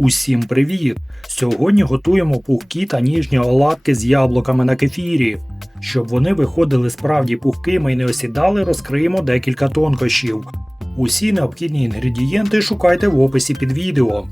Усім привіт! Сьогодні готуємо пухкі та ніжні оладки з яблуками на кефірі. Щоб вони виходили справді пухкими і не осідали, розкриємо декілька тонкощів. Усі необхідні інгредієнти шукайте в описі під відео.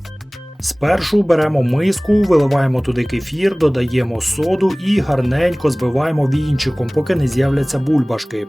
Спершу беремо миску, виливаємо туди кефір, додаємо соду і гарненько збиваємо вінчиком, поки не з'являться бульбашки.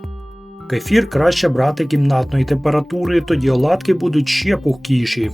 Кефір краще брати кімнатної температури, тоді оладки будуть ще пухкіші.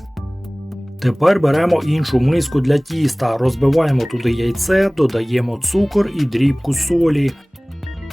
Тепер беремо іншу миску для тіста, розбиваємо туди яйце, додаємо цукор і дрібку солі.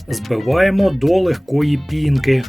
Збиваємо до легкої пінки.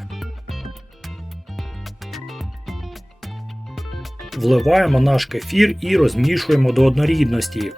Вливаємо наш кефір і розмішуємо до однорідності.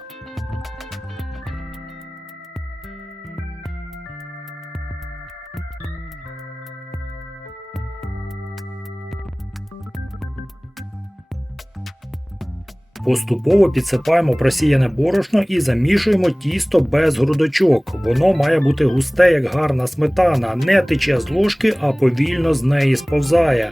Поступово підсипаємо просіяне борошно і замішуємо тісто без грудочок. Воно має бути густе, як гарна сметана, не тече з ложки, а повільно з неї сповзає.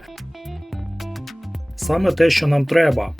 Саме те, що нам треба.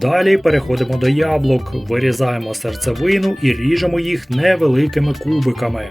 Далі переходимо до яблук, вирізаємо серцевину і ріжемо їх невеликими кубиками.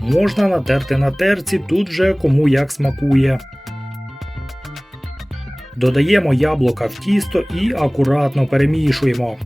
Можна натерти на терці, тут же кому як смакує. Додаємо яблука в тісто і акуратно перемішуємо.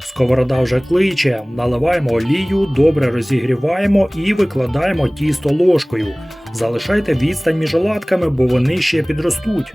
Сковорода вже кличе, наливаємо олію, добре розігріваємо і викладаємо тісто ложкою. Залишайте відстань між оладками, бо вони ще підростуть.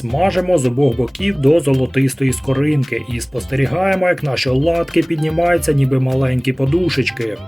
Смажимо з обох боків до золотистої скоринки і спостерігаємо, як наші оладки піднімаються, ніби маленькі подушечки.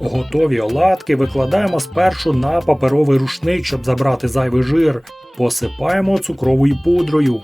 Готові оладки викладаємо спершу на паперовий рушник, щоб забрати зайвий жир. Посипаємо цукровою пудрою.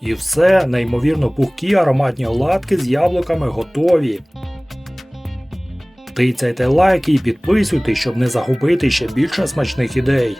І все, неймовірно пухкі ароматні оладки з яблуками готові. Тицяйте лайки і підписуйтесь, щоб не загубити ще більше смачних ідей.